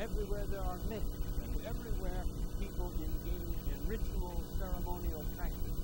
Everywhere there are myths, and everywhere people engage in ritual, ceremonial practices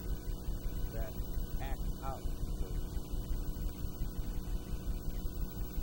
that act out.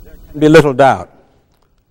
There can be little doubt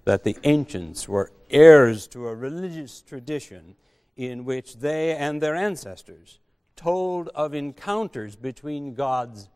that the ancients were heirs to a religious tradition in which they and their ancestors told of encounters between gods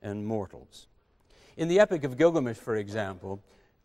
and mortals. In the Epic of Gilgamesh, for example,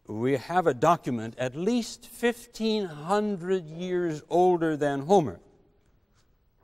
we have a document at least 1,500 years older than Homer.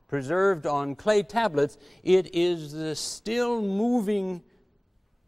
Preserved on clay tablets, it is the still moving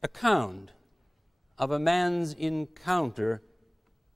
account of a man's encounter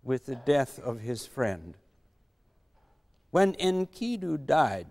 with the death of his friend. When Enkidu died,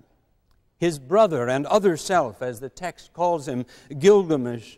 his brother and other self, as the text calls him, Gilgamesh,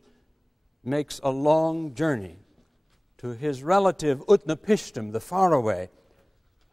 makes a long journey to his relative Utnapishtim, the faraway,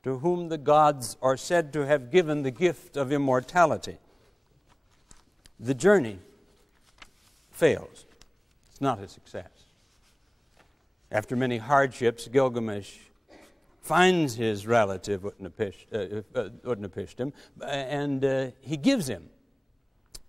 to whom the gods are said to have given the gift of immortality. The journey fails, it's not a success. After many hardships, Gilgamesh finds his relative uh, uh, Utnapishtim and uh, he gives him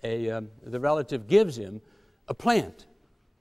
a, um, the relative gives him a plant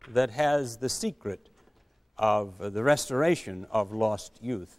that has the secret of the restoration of lost youth.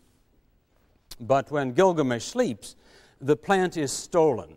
But when Gilgamesh sleeps, the plant is stolen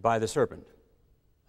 by the serpent,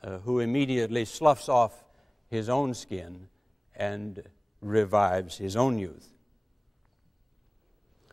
uh, who immediately sloughs off his own skin and revives his own youth.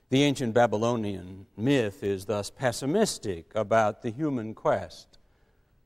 The ancient Babylonian myth is thus pessimistic about the human quest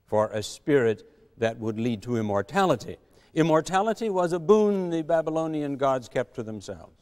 for a spirit that would lead to immortality. Immortality was a boon the Babylonian gods kept to themselves.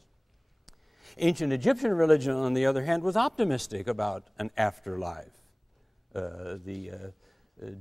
Ancient Egyptian religion, on the other hand, was optimistic about an afterlife. Uh, the uh,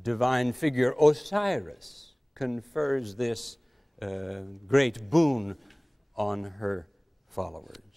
divine figure Osiris confers this uh, great boon on her followers.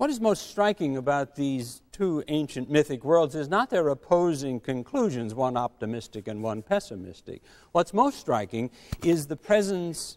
What is most striking about these two ancient mythic worlds is not their opposing conclusions, one optimistic and one pessimistic. What's most striking is the presence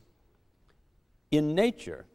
in nature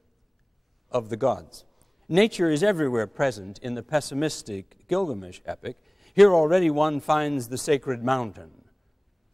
of the gods. Nature is everywhere present in the pessimistic Gilgamesh epic. Here already one finds the sacred mountain,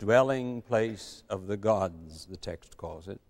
dwelling place of the gods, the text calls it.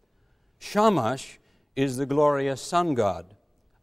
Shamash is the glorious sun god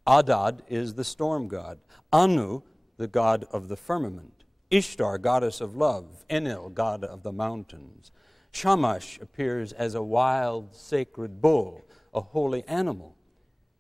Adad is the storm god. Anu, the god of the firmament. Ishtar, goddess of love. Enlil, god of the mountains. Shamash appears as a wild, sacred bull, a holy animal.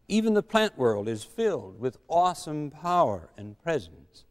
Even the plant world is filled with awesome power and presence.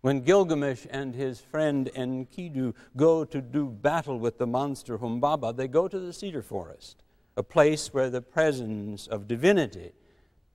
When Gilgamesh and his friend Enkidu go to do battle with the monster Humbaba, they go to the cedar forest, a place where the presence of divinity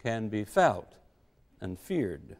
can be felt and feared.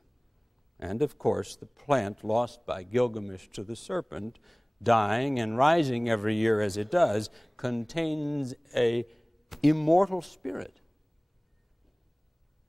And of course, the plant lost by Gilgamesh to the serpent, dying and rising every year as it does, contains a immortal spirit,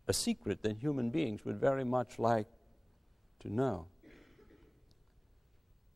a secret that human beings would very much like to know.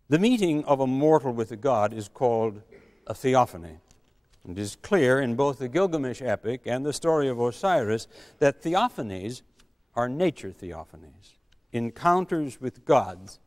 The meeting of a mortal with a god is called a theophany. It is clear in both the Gilgamesh epic and the story of Osiris that theophanies are nature theophanies. Encounters with gods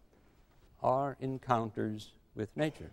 are encounters with nature.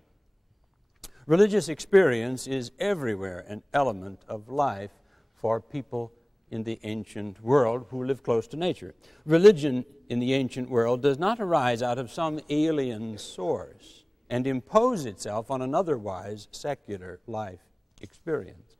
Religious experience is everywhere an element of life for people in the ancient world who live close to nature. Religion in the ancient world does not arise out of some alien source and impose itself on an otherwise secular life experience.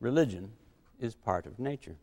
Religion is part of nature.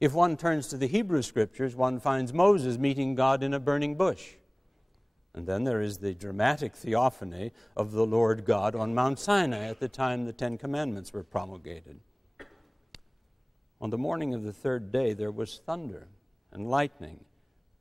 If one turns to the Hebrew Scriptures, one finds Moses meeting God in a burning bush. And then there is the dramatic theophany of the Lord God on Mount Sinai at the time the Ten Commandments were promulgated. On the morning of the third day, there was thunder and lightning,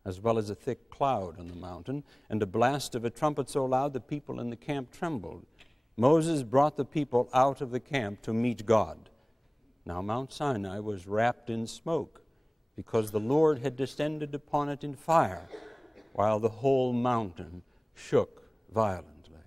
as well as a thick cloud on the mountain, and a blast of a trumpet so loud the people in the camp trembled. Moses brought the people out of the camp to meet God. Now Mount Sinai was wrapped in smoke, because the Lord had descended upon it in fire, while the whole mountain shook violently.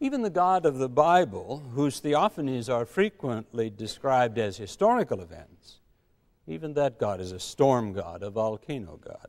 Even the God of the Bible, whose theophanies are frequently described as historical events, even that God is a storm God, a volcano God.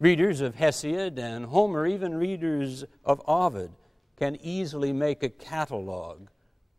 Readers of Hesiod and Homer, even readers of Ovid, can easily make a catalog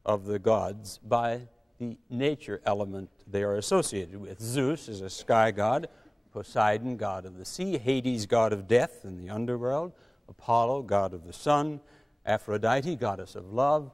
of the gods by the nature element they are associated with. Zeus is a sky god, Poseidon, god of the sea, Hades, god of death in the underworld, Apollo, god of the sun, Aphrodite, goddess of love,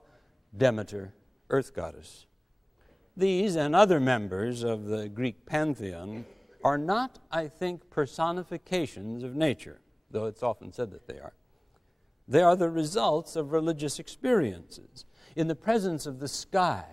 Demeter, earth goddess. These and other members of the Greek pantheon are not, I think, personifications of nature, though it's often said that they are. They are the results of religious experiences. In the presence of the sky,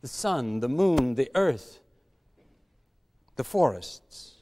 the sun, the moon, the earth, the forests,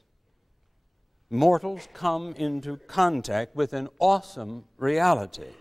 mortals come into contact with an awesome reality,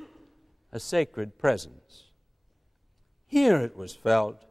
a sacred presence. Here it was felt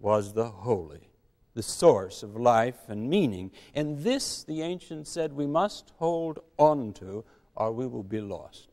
was the holy, the source of life and meaning. And this, the ancients said, we must hold on to or we will be lost.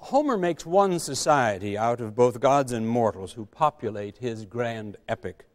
Homer makes one society out of both gods and mortals who populate his grand epic.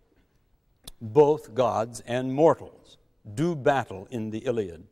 Both gods and mortals do battle in the Iliad.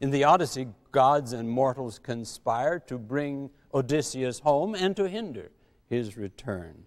In the Odyssey, gods and mortals conspire to bring Odysseus home and to hinder his return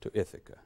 to Ithaca.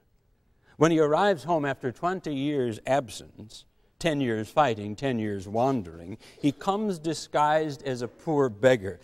When he arrives home after 20 years' absence, 10 years fighting, 10 years wandering, he comes disguised as a poor beggar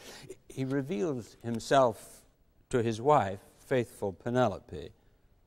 he reveals himself to his wife, faithful Penelope,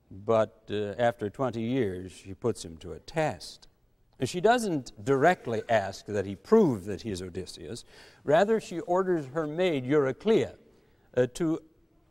but uh, after 20 years, she puts him to a test. And she doesn't directly ask that he prove that he is Odysseus. Rather, she orders her maid, Eurycleia, uh, to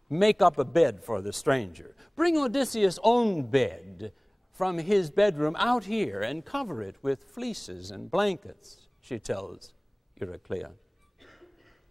make up a bed for the stranger. Bring Odysseus' own bed from his bedroom out here and cover it with fleeces and blankets, she tells Eurycleia.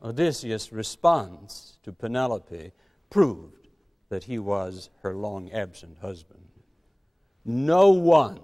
Odysseus' response to Penelope proved that he was her long absent husband. No one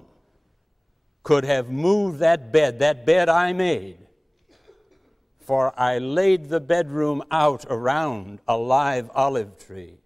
could have moved that bed, that bed I made, for I laid the bedroom out around a live olive tree,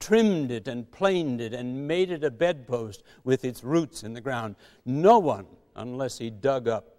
trimmed it and planed it, and made it a bedpost with its roots in the ground. No one, unless he dug up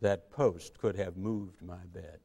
that post, could have moved my bed.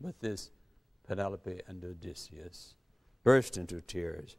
With this, Penelope and Odysseus burst into tears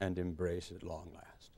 and embrace at long last.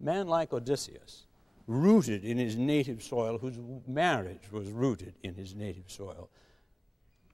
Man like Odysseus, rooted in his native soil, whose marriage was rooted in his native soil,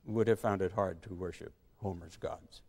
would have found it hard to worship Homer's gods.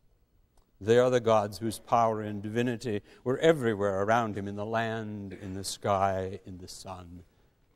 They are the gods whose power and divinity were everywhere around him in the land, in the sky, in the sun,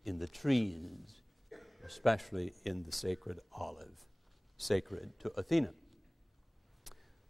in the trees, especially in the sacred olive sacred to Athena.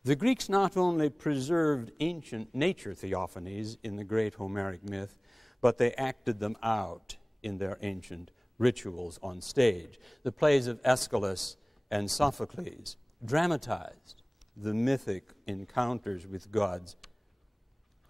The Greeks not only preserved ancient nature theophanies in the great Homeric myth, but they acted them out in their ancient rituals on stage. The plays of Aeschylus and Sophocles dramatized the mythic encounters with gods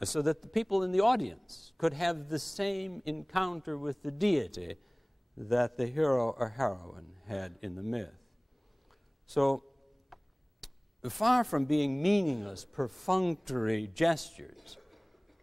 so that the people in the audience could have the same encounter with the deity that the hero or heroine had in the myth. So, far from being meaningless, perfunctory gestures,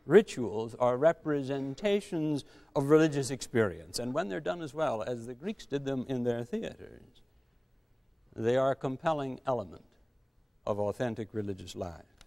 rituals are representations of religious experience. And when they're done as well as the Greeks did them in their theaters, they are a compelling element of authentic religious life.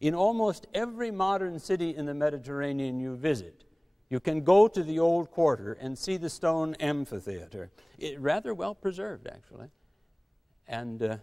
In almost every modern city in the Mediterranean you visit, you can go to the old quarter and see the stone amphitheater. It, rather well preserved, actually. And uh,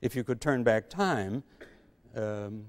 if you could turn back time, um,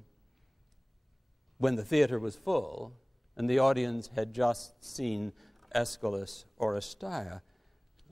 when the theater was full and the audience had just seen Aeschylus or Astraea,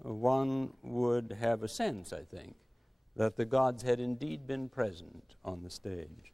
one would have a sense, I think, that the gods had indeed been present on the stage.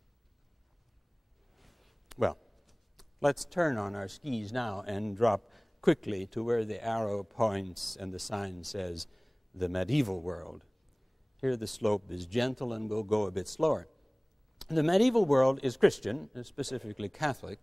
Well, Let's turn on our skis now and drop quickly to where the arrow points and the sign says the medieval world. Here the slope is gentle and we'll go a bit slower. The medieval world is Christian, specifically Catholic,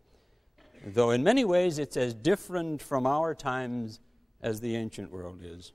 though in many ways it's as different from our times as the ancient world is.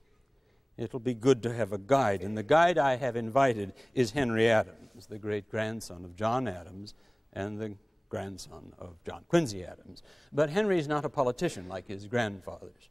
It'll be good to have a guide, and the guide I have invited is Henry Adams, the great grandson of John Adams and the grandson of John Quincy Adams. But Henry is not a politician like his grandfathers.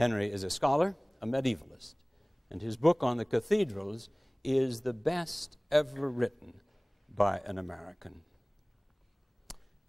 Henry is a scholar, a medievalist, and his book on the cathedrals is the best ever written by an American.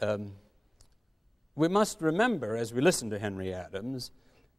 Um, we must remember as we listen to Henry Adams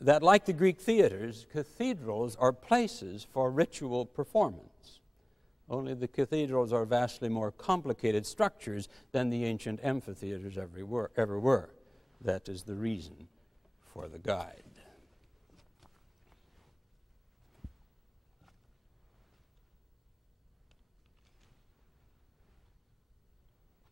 that, like the Greek theaters, cathedrals are places for ritual performance. Only the cathedrals are vastly more complicated structures than the ancient amphitheaters ever were. Ever were. That is the reason for the guide.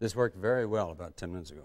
This worked very well about 10 minutes ago.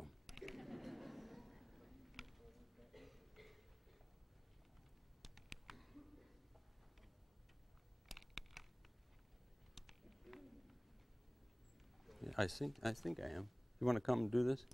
I think I think I am. You want to come and do this?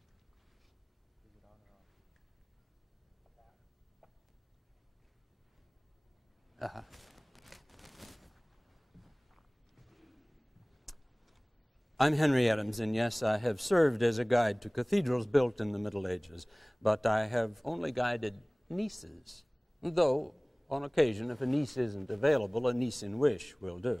I'm Henry Adams, and yes, I have served as a guide to cathedrals built in the Middle Ages, but I have only guided nieces, though on occasion, if a niece isn't available, a niece in wish will do.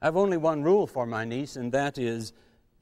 I've only one rule for my niece, and that is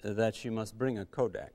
uh, that she must bring a Kodak.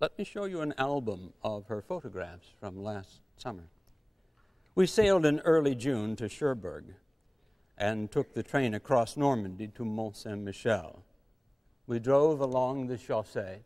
Let me show you an album of her photographs from last summer. We sailed in early June to Cherbourg and took the train across Normandy to Mont Saint Michel. We drove along the chaussee,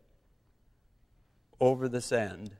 over the sand,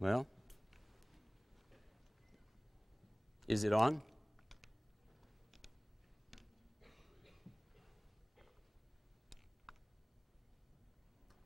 Well, is it on?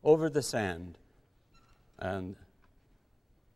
Over the sand and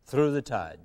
through the tide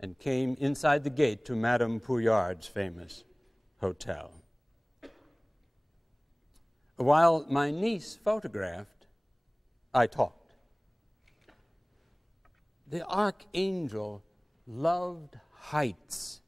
and came inside the gate to Madame Poulard's famous hotel. While my niece photographed, I talked the archangel loved heights.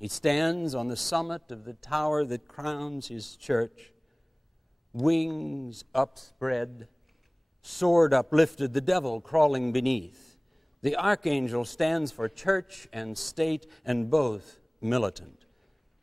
He stands on the summit of the tower that crowns his church, wings upspread, sword uplifted, the devil crawling beneath. The archangel stands for church and state and both militant.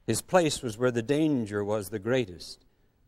His place was where the danger was the greatest.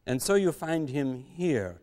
And so you find him here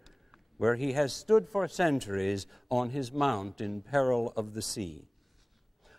where he has stood for centuries on his mount in peril of the sea.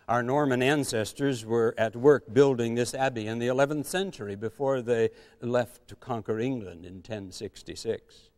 Our Norman ancestors were at work building this abbey in the 11th century before they left to conquer England in 1066.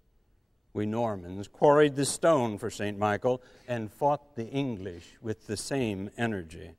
We Normans quarried the stone for St. Michael and fought the English with the same energy.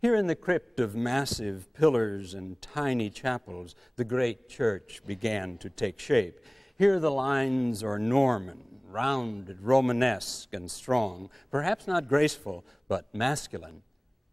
Here in the crypt of massive pillars and tiny chapels, the great church began to take shape. Here the lines are Norman, rounded, Romanesque, and strong, perhaps not graceful, but masculine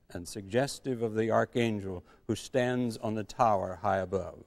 and suggestive of the archangel who stands on the tower high above.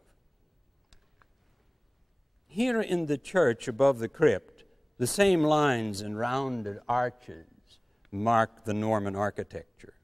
Here in the church above the crypt, the same lines and rounded arches mark the Norman architecture.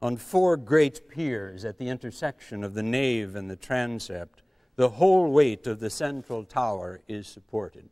On four great piers at the intersection of the nave and the transept, the whole weight of the central tower is supported.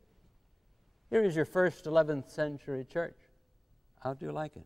Here is your first 11th century church. How do you like it?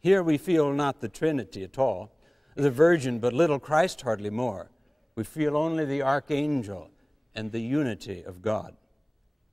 Here we feel not the Trinity at all, the Virgin, but little Christ hardly more. We feel only the archangel and the unity of God.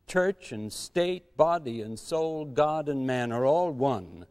Church and state, body and soul, God and man are all one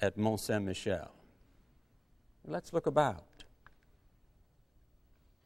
at Mont Saint Michel. Let's look about.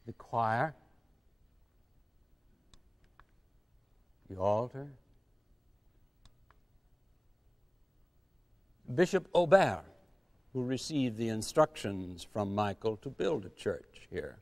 The choir, the altar, Bishop Aubert, who received the instructions from Michael to build a church here.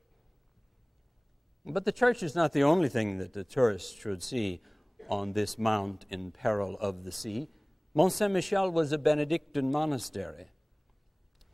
But the church is not the only thing that the tourist should see on this mount in peril of the sea. Mont Saint Michel was a Benedictine monastery.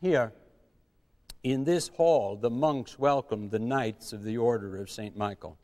Here, in this hall, the monks welcomed the Knights of the Order of St. Michael.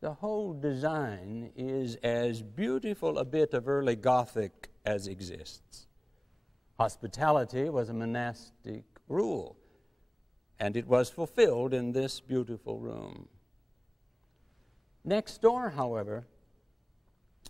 The whole design is as beautiful a bit of early Gothic as exists. Hospitality was a monastic rule, and it was fulfilled in this beautiful room. Next door, however,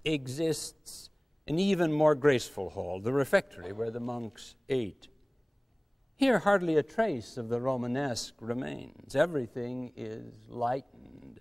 exists an even more graceful hall, the refectory where the monks ate. Here, hardly a trace of the Romanesque remains. Everything is lightened.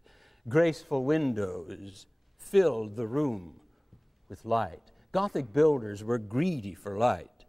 Graceful windows filled the room with light. Gothic builders were greedy for light.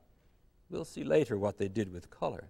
We'll see later what they did with color.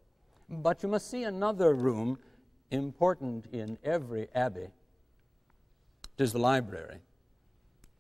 But you must see another room important in every abbey. It is the library.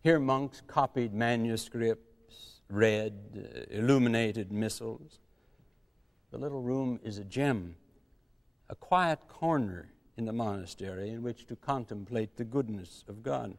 Here, monks copied manuscripts, read, uh, illuminated missals. The little room is a gem, a quiet corner in the monastery in which to contemplate the goodness of God.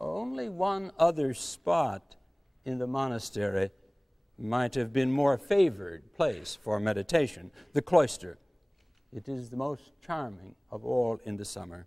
Only one other spot in the monastery might have been more favored place for meditation the cloister. It is the most charming of all in the summer.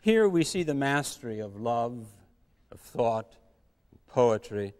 Here we see the mastery of love, of thought, poetry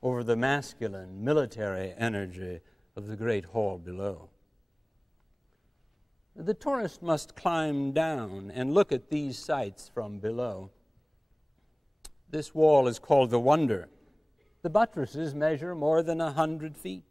over the masculine military energy of the great hall below. The tourist must climb down and look at these sights from below. This wall is called the Wonder. The buttresses measure more than a hundred feet.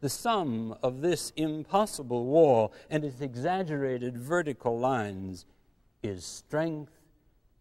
The sum of this impossible wall and its exaggerated vertical lines is strength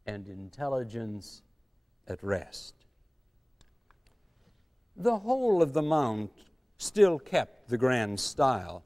and intelligence at rest. The whole of the mount still kept the grand style.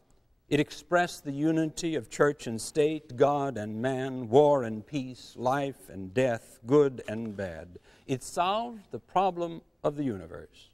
It expressed the unity of church and state, God and man, war and peace, life and death, good and bad. It solved the problem of the universe.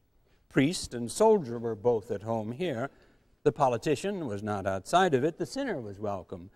Priest and soldier were both at home here. The politician was not outside of it. The sinner was welcome.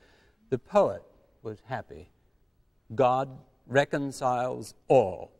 The poet was happy. God reconciles all.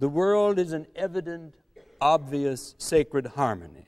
The world is an evident, obvious, sacred harmony.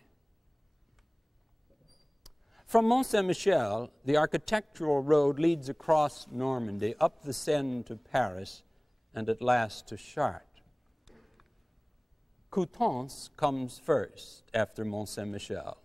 From Mont Saint Michel, the architectural road leads across Normandy, up the Seine to Paris, and at last to Chartres. Coutances comes first after Mont Saint Michel.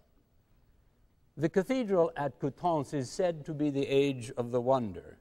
The cathedral at Coutances is said to be the age of the wonder.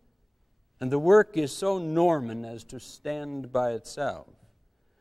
And the work is so Norman as to stand by itself.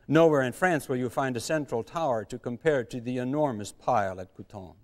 Nowhere in France will you find a central tower to compare to the enormous pile at Coutances.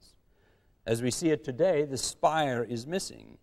As we see it today, the spire is missing.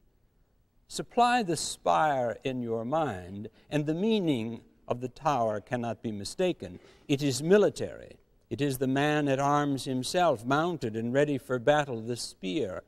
Supply the spire in your mind, and the meaning of the tower cannot be mistaken. It is military. It is the man at arms himself, mounted and ready for battle, the spear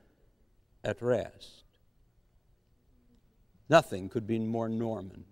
at rest. Nothing could be more Norman.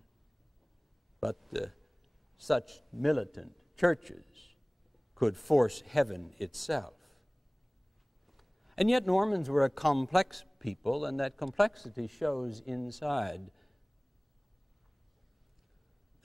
But uh, such militant churches could force heaven itself. And yet, Normans were a complex people, and that complexity shows inside.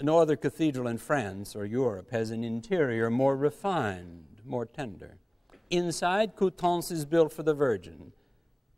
No other cathedral in France or Europe has an interior more refined, more tender. Inside, Coutances is built for the Virgin.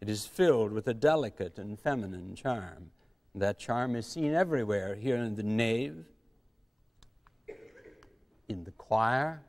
It is filled with a delicate and feminine charm. That charm is seen everywhere here in the nave, in the choir,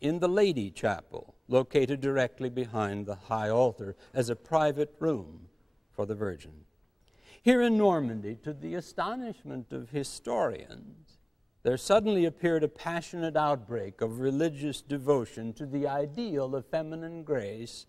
in the Lady Chapel, located directly behind the high altar as a private room for the Virgin. Here in Normandy, to the astonishment of historians, there suddenly appeared a passionate outbreak of religious devotion to the ideal of feminine grace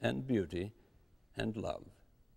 and beauty and love.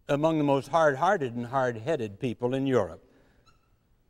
Among the most hard hearted and hard headed people in Europe,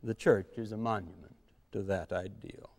the church is a monument to that ideal.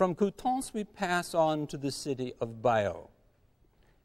From Coutances, we pass on to the city of Bayeux.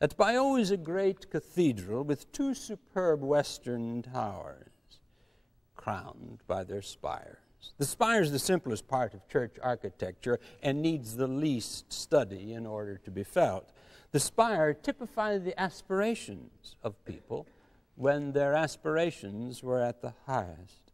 At Bayeux is a great cathedral with two superb western towers, crowned by their spires. The spire is the simplest part of church architecture and needs the least study in order to be felt. The spire typified the aspirations of people when their aspirations were at the highest.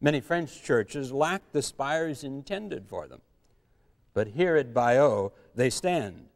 Many French churches lack the spires intended for them. But here at Bayeux, they stand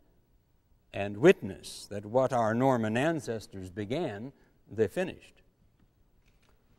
and witness that what our Norman ancestors began, they finished.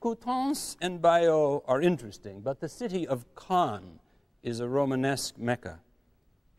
Coutances and Bayeux are interesting, but the city of Caen is a Romanesque Mecca.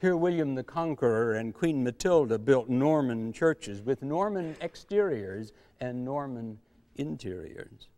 Here, William the Conqueror and Queen Matilda built Norman churches with Norman exteriors and Norman interiors.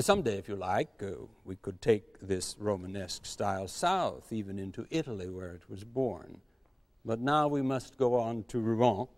Someday, if you like, uh, we could take this Romanesque style south, even into Italy, where it was born. But now we must go on to Rouen,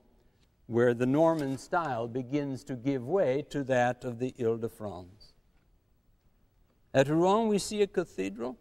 where the Norman style begins to give way to that of the Ile de France. At Rouen, we see a cathedral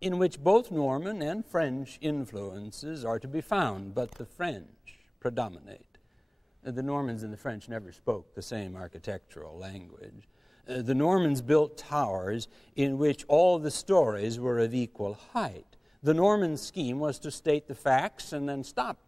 in which both Norman and French influences are to be found, but the French predominate. The Normans and the French never spoke the same architectural language. Uh, the Normans built towers in which all the stories were of equal height. The Norman scheme was to state the facts and then stop.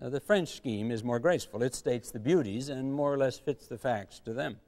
Uh, the French scheme is more graceful. It states the beauties and more or less fits the facts to them.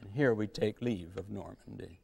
And here we take leave of Normandy.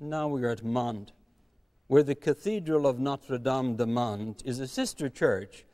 Now we are at Mantes where the Cathedral of Notre Dame de Mantes is a sister church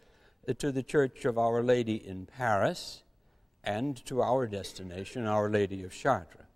uh, to the Church of Our Lady in Paris and to our destination, Our Lady of Chartres.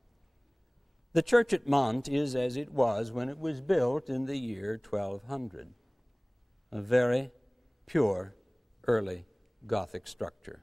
The church at Mantes is as it was when it was built in the year 1200, a very pure early Gothic structure.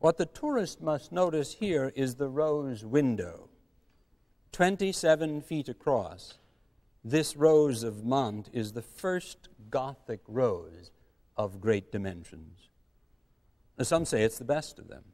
What the tourist must notice here is the rose window, 27 feet across this rose of Mantes is the first Gothic rose of great dimensions. Some say it's the best of them.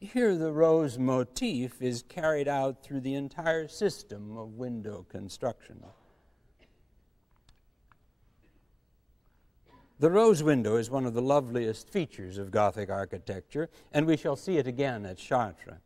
Here, the rose motif is carried out through the entire system of window construction. The rose window is one of the loveliest features of Gothic architecture, and we shall see it again at Chartres.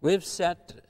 We've set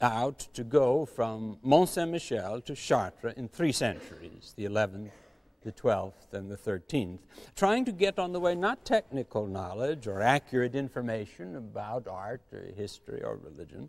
out to go from Mont Saint Michel to Chartres in three centuries the 11th, the 12th, and the 13th, trying to get on the way not technical knowledge or accurate information about art or history or religion,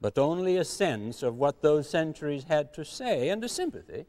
but only a sense of what those centuries had to say and a sympathy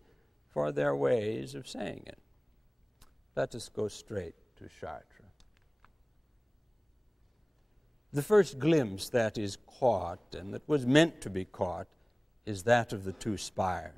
for their ways of saying it. Let us go straight to Chartres. The first glimpse that is caught, and that was meant to be caught, is that of the two spires.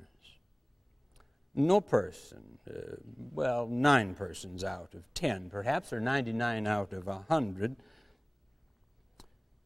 No person, uh, well, nine persons out of ten, perhaps, or 99 out of a hundred,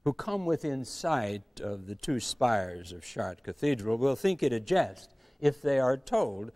who come within sight of the two spires of Chartres Cathedral will think it a jest if they are told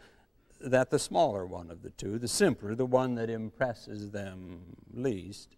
that the smaller one of the two, the simpler, the one that impresses them least,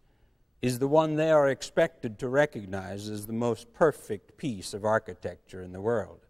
is the one they are expected to recognize as the most perfect piece of architecture in the world.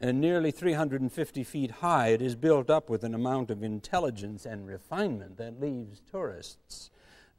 And nearly 350 feet high, it is built up with an amount of intelligence and refinement that leaves tourists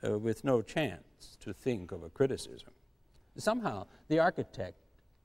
uh, with no chance to think of a criticism. Somehow, the architect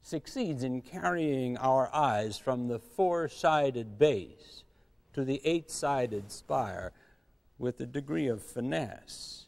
succeeds in carrying our eyes from the four sided base to the eight sided spire with a degree of finesse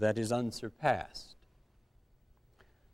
that is unsurpassed.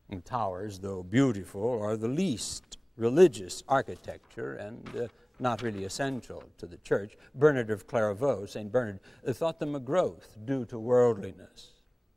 And towers, though beautiful, are the least religious architecture and uh, not really essential to the church. Bernard of Clairvaux, St. Bernard, thought them a growth due to worldliness,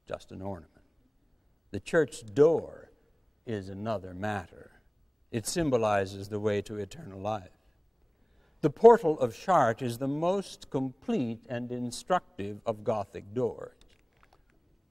just an ornament. The church door is another matter. It symbolizes the way to eternal life. The portal of Chartres is the most complete and instructive of Gothic doors.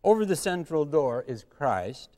Over the central door is Christ,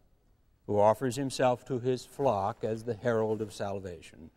who offers himself to his flock as the herald of salvation.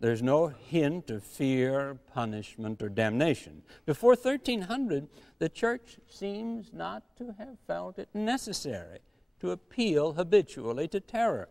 There's no hint of fear, punishment, or damnation. Before 1300, the church seems not to have felt it necessary to appeal habitually to terror.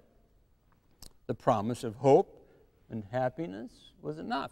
The promise of hope and happiness was enough.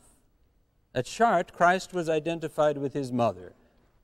At Chartres, Christ was identified with his mother,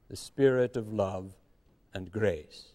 the spirit of love and grace.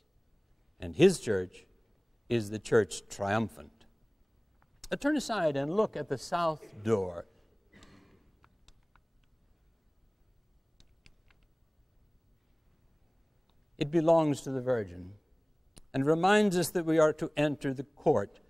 And his church is the church triumphant. Uh, turn aside and look at the south door. It belongs to the Virgin and reminds us that we are to enter the court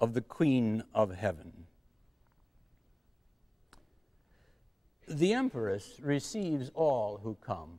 of the Queen of Heaven. The Empress receives all who come.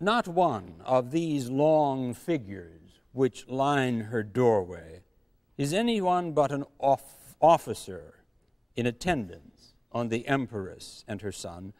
Not one of these long figures which line her doorway is anyone but an off- officer in attendance on the Empress and her son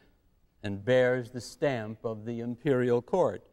and bears the stamp of the imperial court.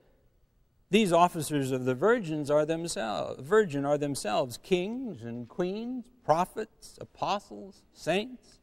These officers of the virgins are themselves, virgin are themselves kings and queens, prophets, apostles, saints.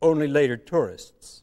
Only later tourists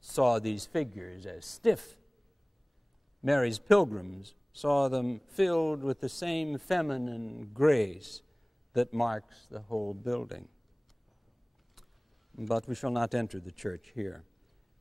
saw these figures as stiff. Mary's pilgrims saw them filled with the same feminine grace that marks the whole building. But we shall not enter the church here.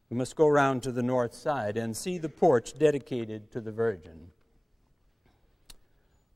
We must go round to the north side and see the porch dedicated to the Virgin.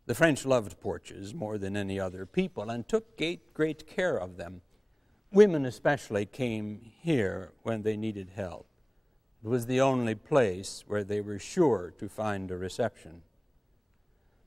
The French loved porches more than any other people and took great, great care of them. Women, especially, came here when they needed help. It was the only place where they were sure to find a reception.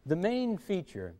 The main feature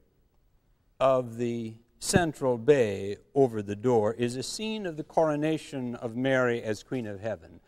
of the central bay over the door is a scene of the coronation of Mary as Queen of Heaven.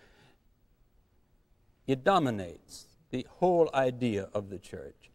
It dominates the whole idea of the church.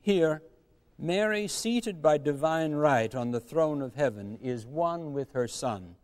Here, Mary, seated by divine right on the throne of heaven, is one with her Son.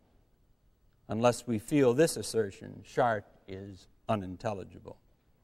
Unless we feel this assertion, Chartres is unintelligible.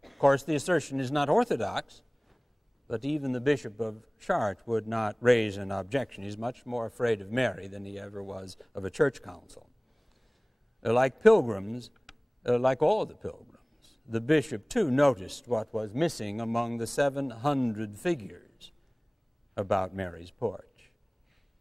Of course, the assertion is not orthodox, but even the Bishop of Chartres would not raise an objection. He's much more afraid of Mary than he ever was of a church council. Like pilgrims, uh, like all the pilgrims, the bishop too noticed what was missing among the 700 figures about Mary's porch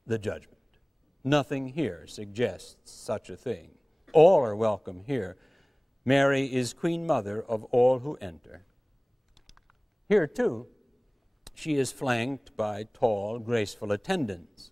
the judgment. Nothing here suggests such a thing. All are welcome here. Mary is Queen Mother of all who enter. Here, too, she is flanked by tall, graceful attendants.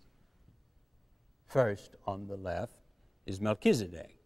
First on the left is Melchizedek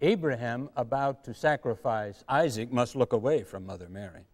Abraham, about to sacrifice Isaac, must look away from Mother Mary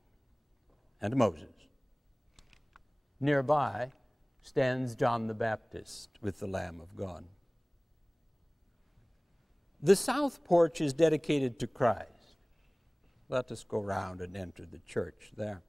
and Moses. Nearby stands John the Baptist with the Lamb of God. The south porch is dedicated to Christ. Let us go round and enter the church there.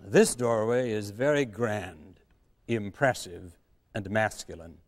This doorway is very grand, impressive, and masculine.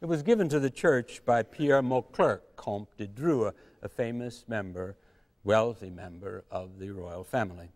It was given to the church by Pierre Mauclerc, Comte de Dreux, a famous member, wealthy member of the royal family.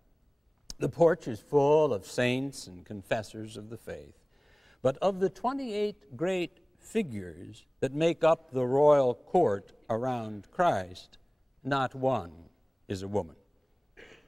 The porch is full of saints and confessors of the faith. But of the 28 great figures that make up the royal court around Christ, not one is a woman.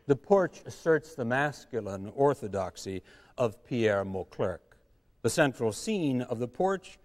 The porch asserts the masculine orthodoxy of Pierre Mauclerc. The central scene of the porch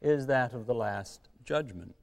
is that of the Last Judgment.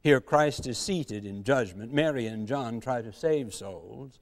Here, Christ is seated in judgment. Mary and John try to save souls.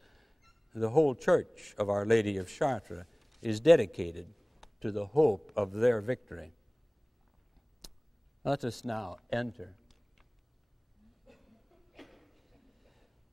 The whole church of Our Lady of Chartres is dedicated to the hope of their victory. Let us now enter.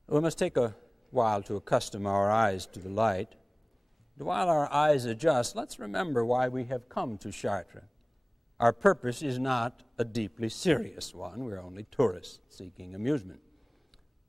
We must take a while to accustom our eyes to the light. And while our eyes adjust, let's remember why we have come to Chartres. Our purpose is not a deeply serious one. We're only tourists seeking amusement.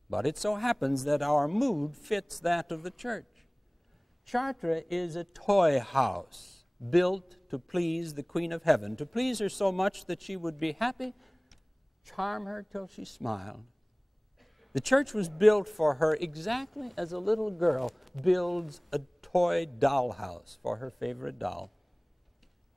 But it so happens that our mood fits that of the church. Chartres is a toy house built to please the Queen of Heaven, to please her so much that she would be happy, charm her till she smiled. The church was built for her exactly as a little girl builds a toy dollhouse for her favorite doll.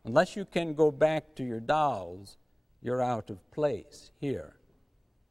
Unless you can go back to your dolls, you're out of place here.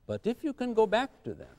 But if you can go back to them,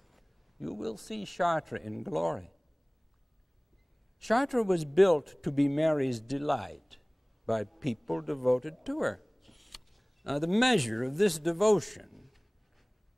you will see Chartres in glory. Chartres was built to be Mary's delight by people devoted to her. Now, the measure of this devotion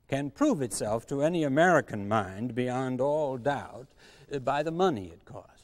can prove itself to any American mind beyond all doubt uh, by the money it cost.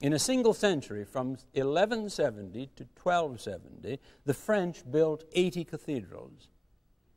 In a single century, from 1170 to 1270, the French built 80 cathedrals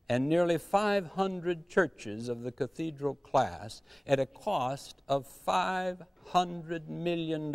and nearly 500 churches of the cathedral class at a cost of $500 million.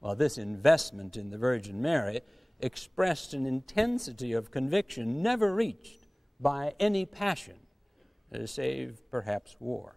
Well, this investment in the Virgin Mary expressed an intensity of conviction never reached by any passion, uh, save perhaps war.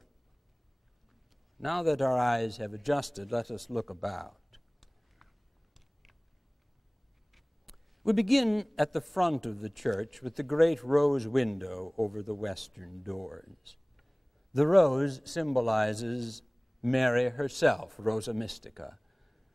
Now that our eyes have adjusted, let us look about. We begin at the front of the church with the great rose window over the western doors. The rose symbolizes Mary herself, Rosa Mystica.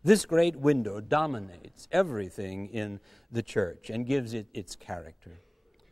This great window dominates everything in the church and gives it its character.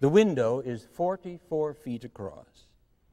The window is 44 feet across.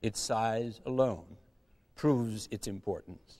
Its size alone proves its importance.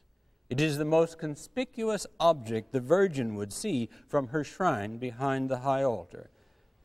It is the most conspicuous object the Virgin would see from her shrine behind the high altar.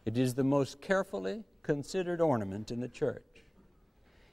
It is the most carefully considered ornament in the church.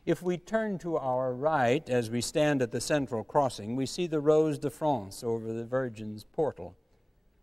If we turn to our right as we stand at the central crossing, we see the Rose de France over the Virgin's portal.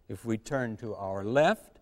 If we turn to our left,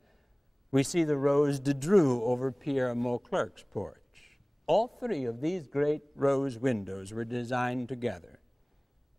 we see the Rose de Dreux over Pierre Mauclerc's porch. All three of these great rose windows were designed together.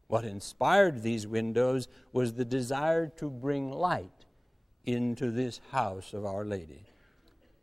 What inspired these windows was the desire to bring light into this house of Our Lady.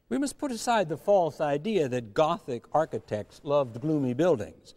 We must put aside the false idea that Gothic architects loved gloomy buildings.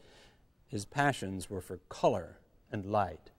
His passions were for color and light.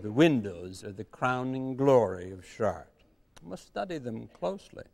The windows are the crowning glory of Chartres. We must study them closely.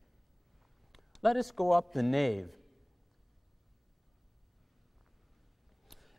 Let us go up the nave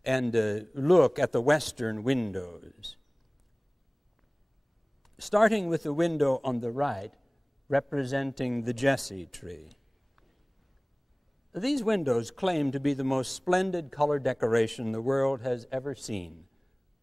and uh, look at the western windows. Starting with the window on the right, representing the Jesse tree. These windows claim to be the most splendid color decoration the world has ever seen,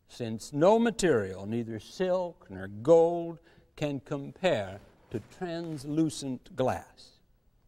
since no material, neither silk nor gold, can compare to translucent glass.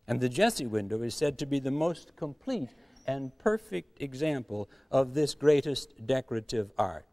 And the Jesse window is said to be the most complete and perfect example of this greatest decorative art.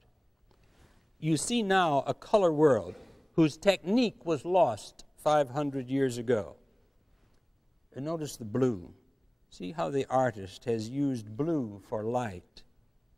You see now a color world whose technique was lost 500 years ago. And notice the blue. See how the artist has used blue for light.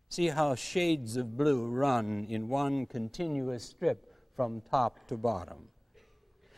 See how shades of blue run in one continuous strip from top to bottom.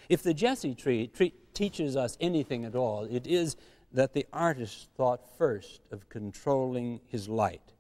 If the Jesse tree teaches us anything at all, it is that the artist thought first of controlling his light.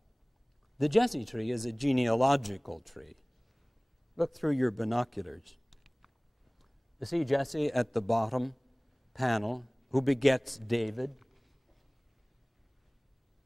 The Jesse tree is a genealogical tree. Look through your binoculars. You see Jesse at the bottom panel, who begets David,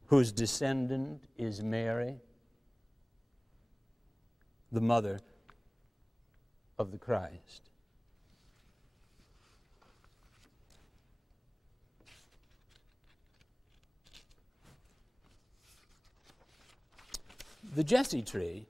whose descendant is Mary, the mother of the Christ. The Jesse tree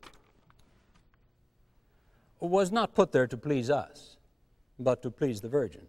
was not put there to please us, but to please the Virgin.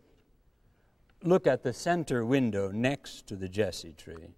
Look at the center window next to the Jesse tree.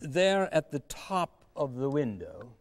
There at the top of the window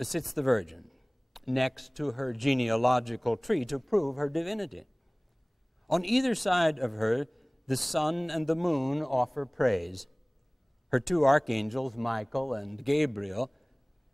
sits the Virgin next to her genealogical tree to prove her divinity. On either side of her, the sun and the moon offer praise. Her two archangels, Michael and Gabriel,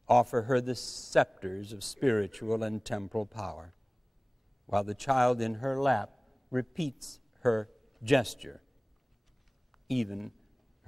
offer her the scepters of spiritual and temporal power, while the child in her lap repeats her gesture, even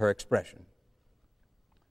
her expression.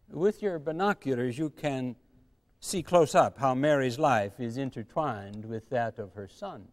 With your binoculars, you can see close up how Mary's life is intertwined with that of her son.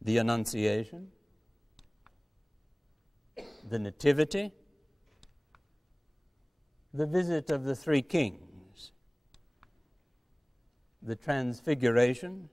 The Annunciation, the Nativity, the visit of the three kings, the Transfiguration,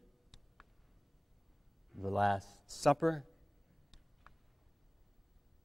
the Last Supper,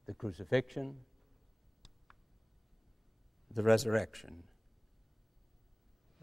the crucifixion, the resurrection.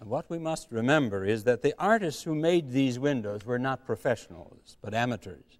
And what we must remember is that the artists who made these windows were not professionals, but amateurs.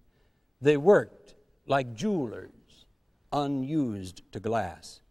They worked like jewelers, unused to glass.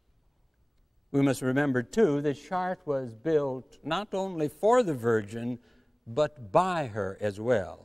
We must remember, too, that Chartres was built not only for the Virgin, but by her as well.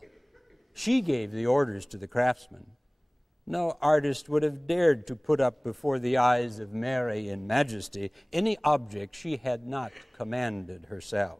She gave the orders to the craftsmen. No artist would have dared to put up before the eyes of Mary in majesty any object she had not commanded herself.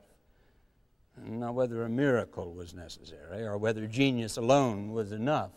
Now, whether a miracle was necessary or whether genius alone was enough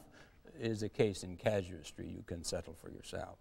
is a case in casuistry you can settle for yourself.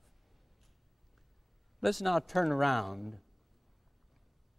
Let's now turn around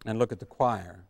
and look at the choir.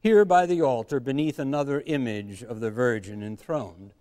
Here by the altar, beneath another image of the Virgin enthroned,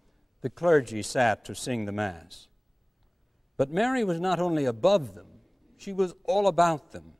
the clergy sat to sing the Mass. But Mary was not only above them, she was all about them,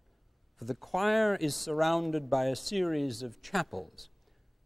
for the choir is surrounded by a series of chapels,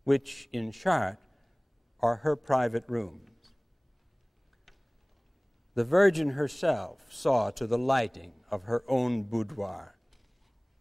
which in Chartres are her private rooms. The Virgin herself saw to the lighting of her own boudoir.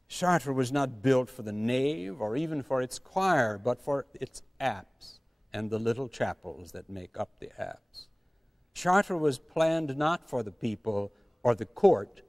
Chartres was not built for the nave or even for its choir, but for its apse and the little chapels that make up the apse. Chartres was planned not for the people or the court,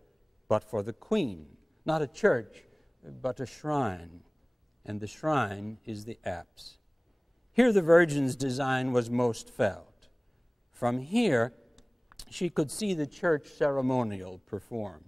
but for the queen. Not a church, but a shrine. And the shrine is the apse. Here the Virgin's design was most felt. From here, she could see the church ceremonial performed.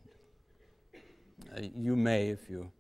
Uh, you may, if you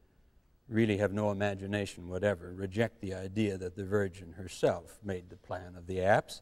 really have no imagination whatever, reject the idea that the Virgin herself made the plan of the apse.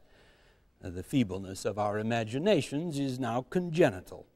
Uh, the feebleness of our imaginations is now congenital,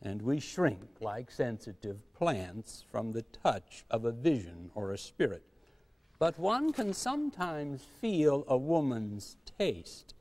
and we shrink like sensitive plants from the touch of a vision or a spirit. But one can sometimes feel a woman's taste,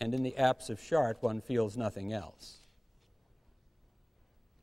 and in the apse of Chartres, one feels nothing else.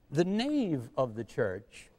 The nave of the church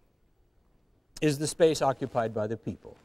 is the space occupied by the people.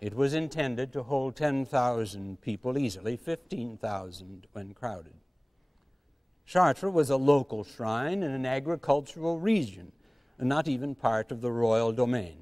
It was intended to hold 10,000 people easily, 15,000 when crowded. Chartres was a local shrine in an agricultural region, not even part of the royal domain.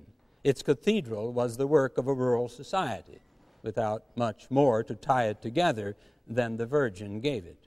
Its cathedral was the work of a rural society, without much more to tie it together than the Virgin gave it.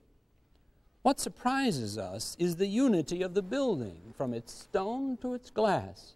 What surprises us is the unity of the building, from its stone to its glass.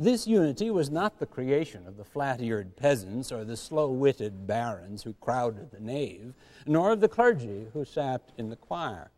This unity was not the creation of the flat eared peasants or the slow witted barons who crowded the nave, nor of the clergy who sat in the choir.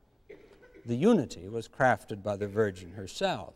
The unity was crafted by the Virgin herself,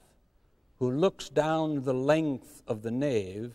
who looks down the length of the nave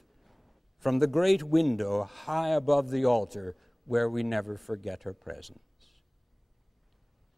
from the great window high above the altar where we never forget her presence.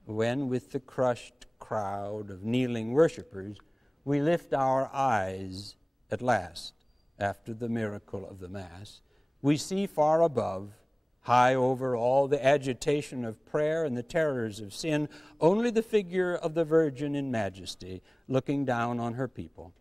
When, with the crushed crowd of kneeling worshippers, we lift our eyes at last, after the miracle of the Mass, we see far above, high over all the agitation of prayer and the terrors of sin, only the figure of the Virgin in majesty looking down on her people.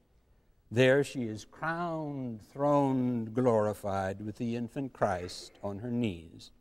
There she is crowned, throned, glorified with the infant Christ on her knees.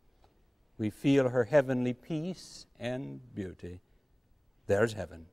We feel her heavenly peace and beauty. There's heaven.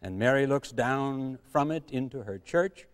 And Mary looks down from it into her church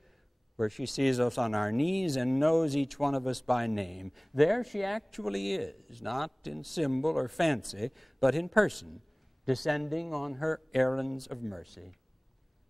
where she sees us on our knees and knows each one of us by name. There she actually is, not in symbol or fancy, but in person, descending on her errands of mercy.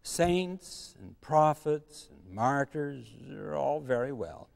Saints and prophets and martyrs are all very well.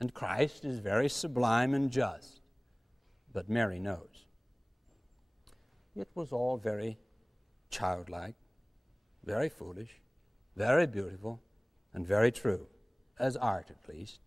And Christ is very sublime and just. But Mary knows. It was all very childlike, very foolish, very beautiful, and very true, as art at least,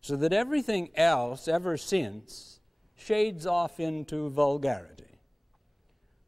so that everything else ever since shades off into vulgarity.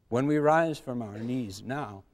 When we rise from our knees now,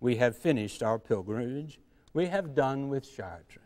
we have finished our pilgrimage. We have done with Chartres.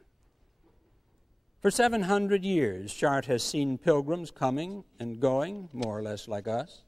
For 700 years, Chartres has seen pilgrims coming and going, more or less like us.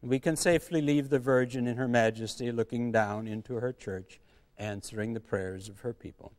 We can safely leave the Virgin in her majesty looking down into her church, answering the prayers of her people.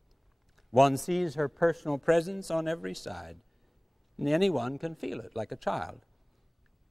One sees her personal presence on every side, and anyone can feel it like a child.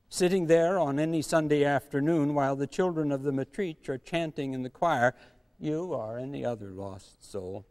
Sitting there on any Sunday afternoon while the children of the maîtrise are chanting in the choir, you or any other lost soul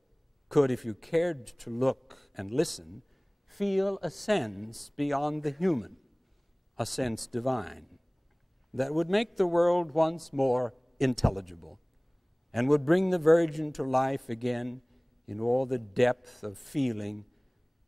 could, if you cared to look and listen, feel a sense beyond the human, a sense divine, that would make the world once more intelligible and would bring the Virgin to life again in all the depth of feeling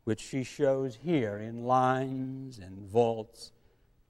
which she shows here in lines and vaults,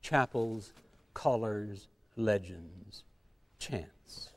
chapels, colors, legends, chants.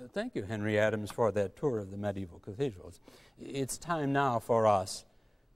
Uh, thank you, Henry Adams, for that tour of the medieval cathedrals. It's time now for us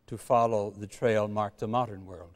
to follow the trail marked the modern world.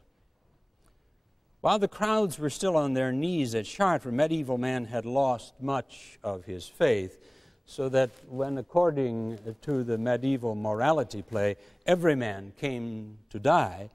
While the crowds were still on their knees at Chartres, medieval man had lost much of his faith, so that when, according to the medieval morality play, every man came to die,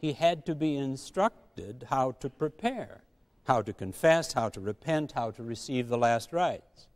he had to be instructed how to prepare, how to confess, how to repent, how to receive the last rites.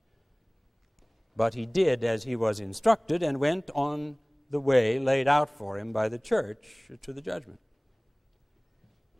But he did as he was instructed and went on the way laid out for him by the church to the judgment.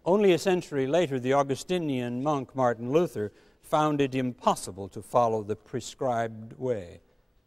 Only a century later, the Augustinian monk Martin Luther found it impossible to follow the prescribed way,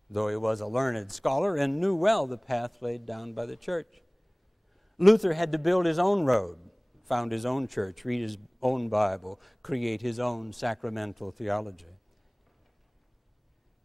though he was a learned scholar and knew well the path laid down by the church. Luther had to build his own road, found his own church, read his own Bible, create his own sacramental theology.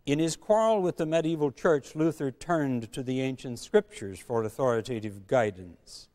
In his quarrel with the medieval church, Luther turned to the ancient scriptures for authoritative guidance.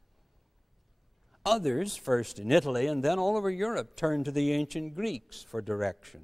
Others, first in Italy and then all over Europe, turned to the ancient Greeks for direction,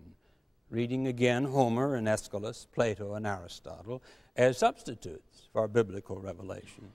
reading again Homer and Aeschylus, Plato and Aristotle as substitutes for biblical revelation.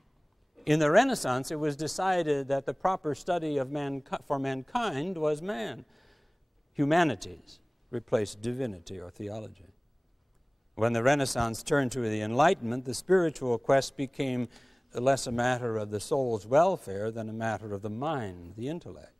In the Renaissance, it was decided that the proper study of man, for mankind was man. Humanities replaced divinity or theology. When the Renaissance turned to the Enlightenment, the spiritual quest became less a matter of the soul's welfare than a matter of the mind, the intellect.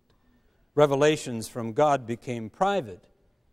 Revelations from God became private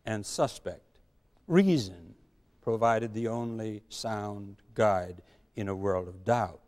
and suspect. Reason provided the only sound guide in a world of doubt.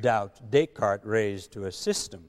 Doubt Descartes raised to a system.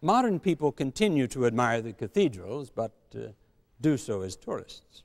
Modern people continue to admire the cathedrals, but uh, do so as tourists.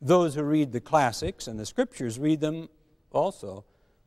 Those who read the classics and the scriptures read them also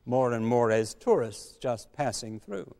more and more as tourists just passing through.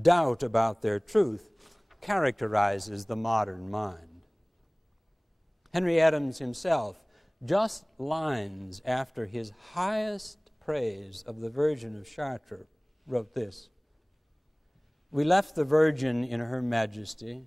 Doubt about their truth characterizes the modern mind. Henry Adams himself, just lines after his highest praise of the Virgin of Chartres, wrote this We left the Virgin in her majesty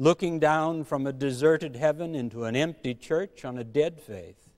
looking down from a deserted heaven into an empty church on a dead faith.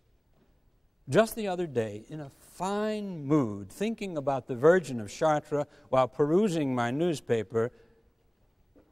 Just the other day, in a fine mood, thinking about the Virgin of Chartres while perusing my newspaper,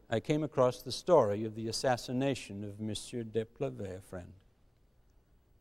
I came across the story of the assassination of Monsieur de Plehve, a friend.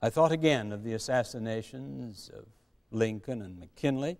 I thought again of the assassinations of Lincoln and McKinley.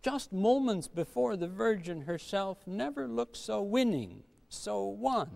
Just moments before, the Virgin herself never looked so winning, so won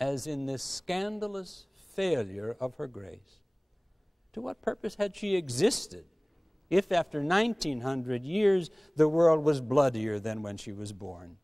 as in this scandalous failure of her grace. To what purpose had she existed if after 1900 years the world was bloodier than when she was born?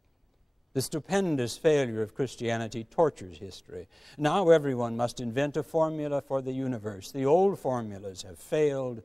The stupendous failure of Christianity tortures history. Now everyone must invent a formula for the universe. The old formulas have failed,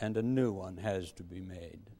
and a new one has to be made.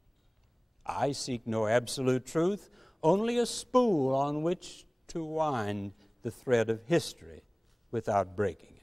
I seek no absolute truth, only a spool on which to wind the thread of history without breaking it.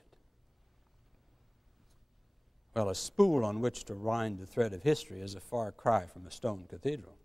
Well, a spool on which to wind the thread of history is a far cry from a stone cathedral.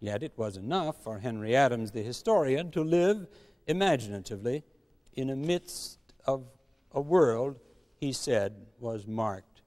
Yet it was enough for Henry Adams, the historian, to live imaginatively in the midst of a world he said was marked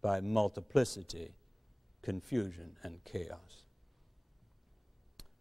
by multiplicity, confusion, and chaos.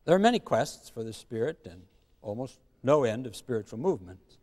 There are many quests for the Spirit and almost no end of spiritual movements.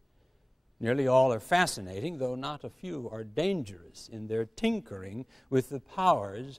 Nearly all are fascinating, though not a few are dangerous in their tinkering with the powers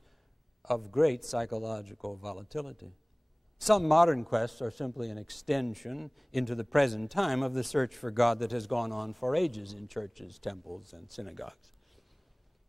of great psychological volatility. Some modern quests are simply an extension into the present time of the search for God that has gone on for ages in churches, temples, and synagogues.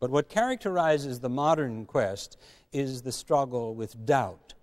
But what characterizes the modern quest is the struggle with doubt,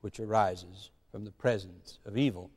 which arises from the presence of evil.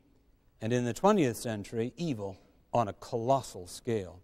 And in the 20th century, evil on a colossal scale.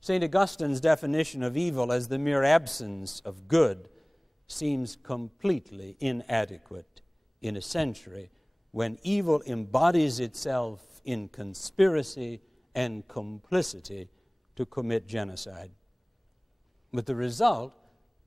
St. Augustine's definition of evil as the mere absence of good seems completely inadequate in a century when evil embodies itself in conspiracy and complicity to commit genocide. With the result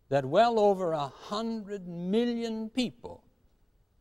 that well over a hundred million people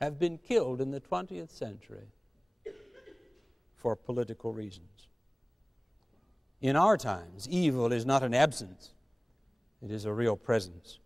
have been killed in the 20th century for political reasons. In our times, evil is not an absence, it is a real presence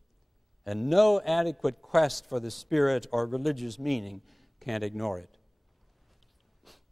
and no adequate quest for the spirit or religious meaning can't ignore it.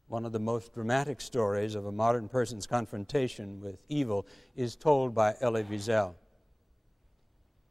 One of the most dramatic stories of a modern person's confrontation with evil is told by Elie Wiesel.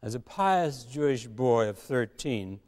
As a pious Jewish boy of 13,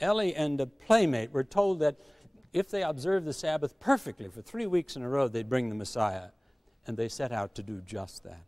Elie and a playmate were told that if they observed the Sabbath perfectly for three weeks in a row, they'd bring the Messiah. And they set out to do just that.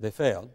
They failed.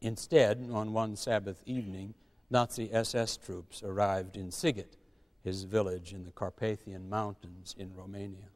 Instead, on one Sabbath evening, Nazi SS troops arrived in Sighet, his village in the Carpathian Mountains in Romania.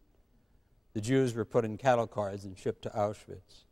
The Jews were put in cattle cars and shipped to Auschwitz.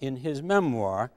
In his memoir,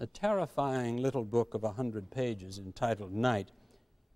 a terrifying little book of a hundred pages entitled Night,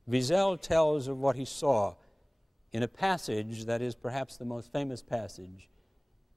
Wiesel tells of what he saw in a passage that is perhaps the most famous passage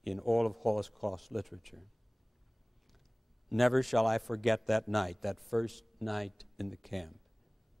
in all of Holocaust literature. Never shall I forget that night, that first night in the camp,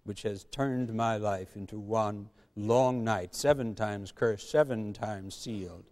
which has turned my life into one long night, seven times cursed, seven times sealed.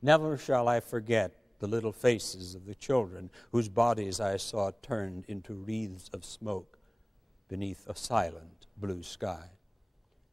Never shall I forget the little faces of the children whose bodies I saw turned into wreaths of smoke beneath a silent blue sky.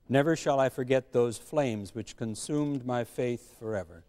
Never shall I forget those flames which consumed my faith forever.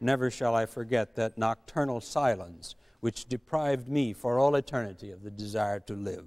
Never shall I forget that nocturnal silence which deprived me for all eternity of the desire to live.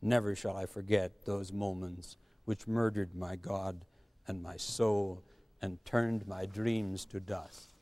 Never shall I forget those moments which murdered my God and my soul and turned my dreams to dust.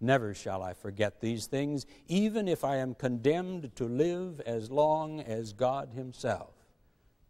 Never shall I forget these things, even if I am condemned to live as long as God Himself.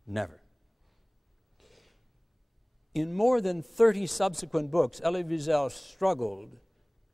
Never. In more than 30 subsequent books, Elie Wiesel struggled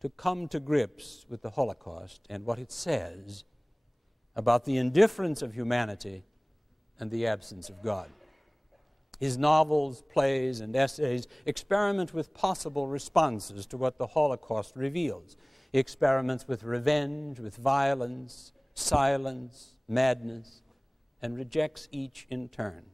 to come to grips with the Holocaust and what it says about the indifference of humanity and the absence of God. His novels, plays, and essays experiment with possible responses to what the Holocaust reveals. He experiments with revenge, with violence, silence, madness, and rejects each in turn.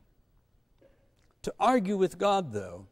To argue with God, though,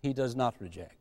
he does not reject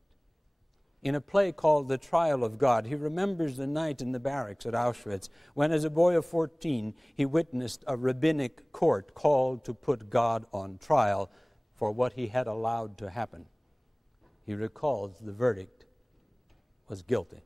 in a play called The Trial of God. He remembers the night in the barracks at Auschwitz when, as a boy of 14, he witnessed a rabbinic court called to put God on trial for what he had allowed to happen. He recalls the verdict was guilty.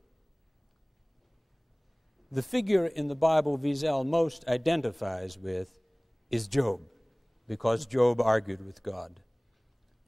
The figure in the Bible Wiesel most identifies with is Job, because Job argued with God.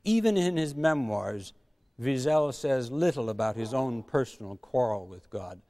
Even in his memoirs, Wiesel says little about his own personal quarrel with God,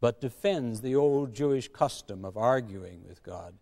but defends the old Jewish custom of arguing with God.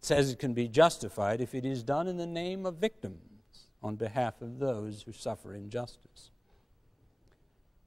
says it can be justified if it is done in the name of victims on behalf of those who suffer injustice.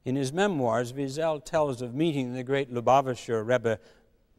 In his memoirs, Wiesel tells of meeting the great Lubavitcher Rebbe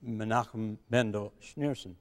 Menachem Mendel Schneerson.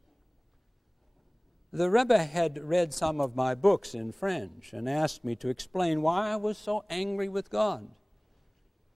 The Rebbe had read some of my books in French and asked me to explain why I was so angry with God.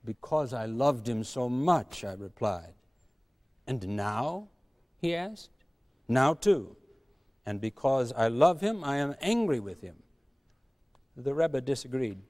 Because I loved him so much, I replied. And now? he asked. Now too. And because I love him, I am angry with him. The Rebbe disagreed.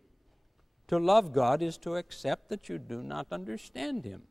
To love God is to accept that you do not understand him.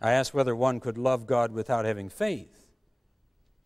I asked whether one could love God without having faith.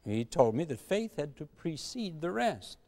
He told me that faith had to precede the rest.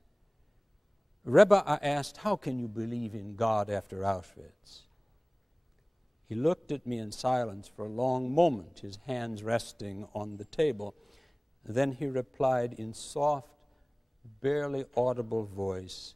Rebbe, I asked, How can you believe in God after Auschwitz? He looked at me in silence for a long moment, his hands resting on the table. Then he replied in soft, barely audible voice,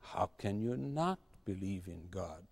How can you not believe in God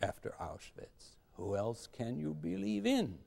after Auschwitz? Who else can you believe in?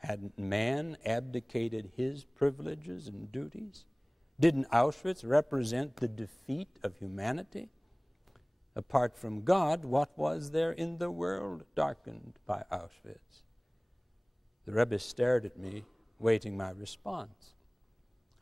Hadn't man abdicated his privileges and duties? Didn't Auschwitz represent the defeat of humanity? Apart from God, what was there in the world darkened by Auschwitz? The Rebbe stared at me, waiting my response.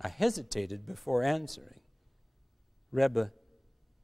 I hesitated before answering. Rebbe,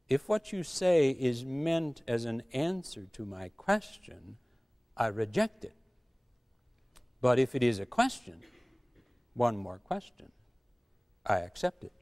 if what you say is meant as an answer to my question, I reject it. But if it is a question, one more question, I accept it.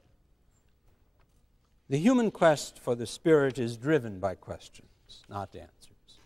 The human quest for the Spirit is driven by questions, not answers.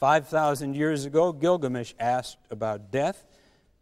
5,000 years ago, Gilgamesh asked about death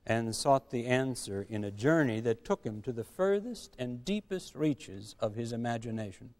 and sought the answer in a journey that took him to the furthest and deepest reaches of his imagination.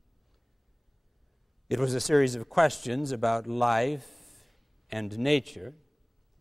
It was a series of questions about life and nature,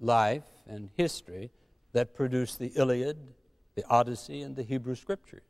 life and history, that produced the Iliad, the Odyssey, and the Hebrew Scriptures.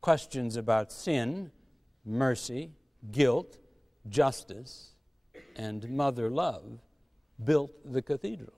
Questions about sin, mercy, guilt, justice, and mother love built the cathedrals.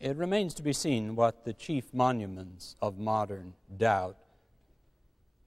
It remains to be seen what the chief monuments of modern doubt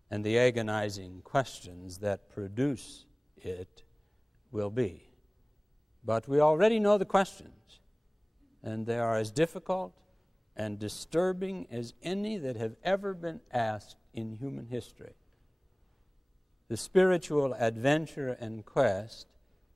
and the agonizing questions that produce it will be. But we already know the questions and they are as difficult and disturbing as any that have ever been asked in human history. The spiritual adventure and quest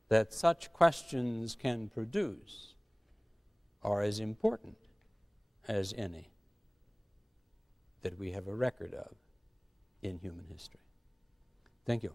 that such questions can produce are as important as any that we have a record of in human history. Thank you.